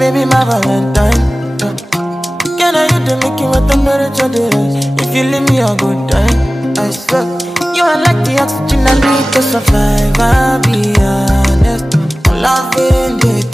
Baby, my Valentine. Yeah. Can I you make you my temperature rise? If you leave me a good time, I swear. You are like the oxygen I need to survive. I'll be honest. Loving the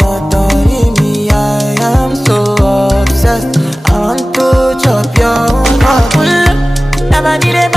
Nadire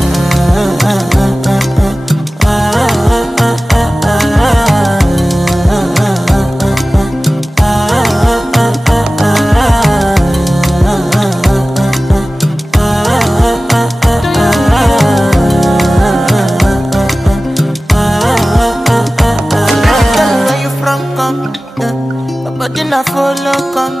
na follow, come.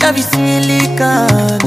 Love is really kind.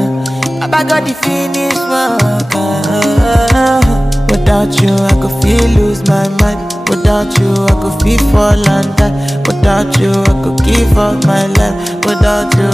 Baba got the finish work. ah. Without you, I could feel lose my mind. Without you, I could feel fall and die. Without you, I could give up my life. Without you,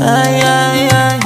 Ay, ay, ay.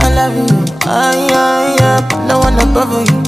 I love you. Ay, ay, ay. No one above you.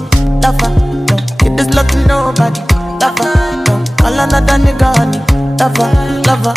Lover, don't get this love to nobody. Lover, don't call another nigga honey. Lover, lover.